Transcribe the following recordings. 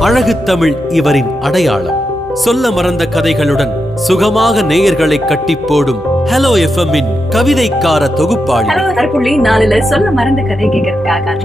அழகு தமிழ் இவரின் அடையாளம். சொல்ல மறந்த கதைகளுடன் சுகமாக நேயர்களை கட்டிப் போடும் ஹலோ எஃப்எம்மின் கவிதைக்கார தொகுப்பாளி. ஹலோ தரப்புள்ளி நாலுல சொல்ல மறந்த கதை கேட்கறதுக்காக.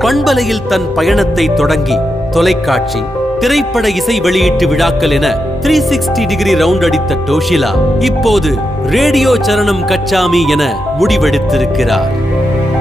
பண்பலையில் தன் பயணத்தை தொடங்கி தொலைக்காட்சி. திரைப்பட இசை வெளியீட்டு விழாக்கள் என த்ரீ சிக்ஸ்டி டிகிரி ரவுண்ட் அடித்த டோஷிலா இப்போது ரேடியோ சரணம் கச்சாமி என முடிவெடுத்திருக்கிறார்.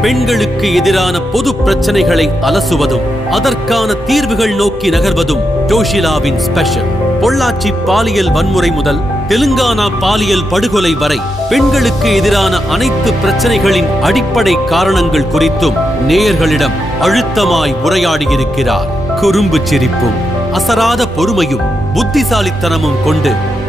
பெண்களுக்கு எதிரான பொது பிரச்சனைகளை அலசுவதும் அதற்கான தீர்வுகள் நோக்கி நகர்வதும் ஜோஷிலாவின் ஸ்பெஷல் பொள்ளாச்சி பாலியல் வன்முறை முதல் தெலுங்கானா பாலியல் படுகொலை வரை பெண்களுக்கு எதிரான அனைத்து பிரச்சனைகளின் அடிப்படை காரணங்கள் குறித்தும் நேயர்களிடம் அழுத்தமாய் உரையாடியிருக்கிறார். குறும்பு சிரிப்பும் அசராத பொறுமையும் புத்திசாலித்தனமும் கொண்டு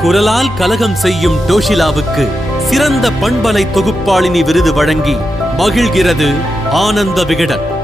குரலால் கலகம் செய்யும் டோஷிலாவுக்கு சிறந்த பண்பலை தொகுப்பாளினி விருது வழங்கி மகிழ்கிறது ஆனந்த விகடன்.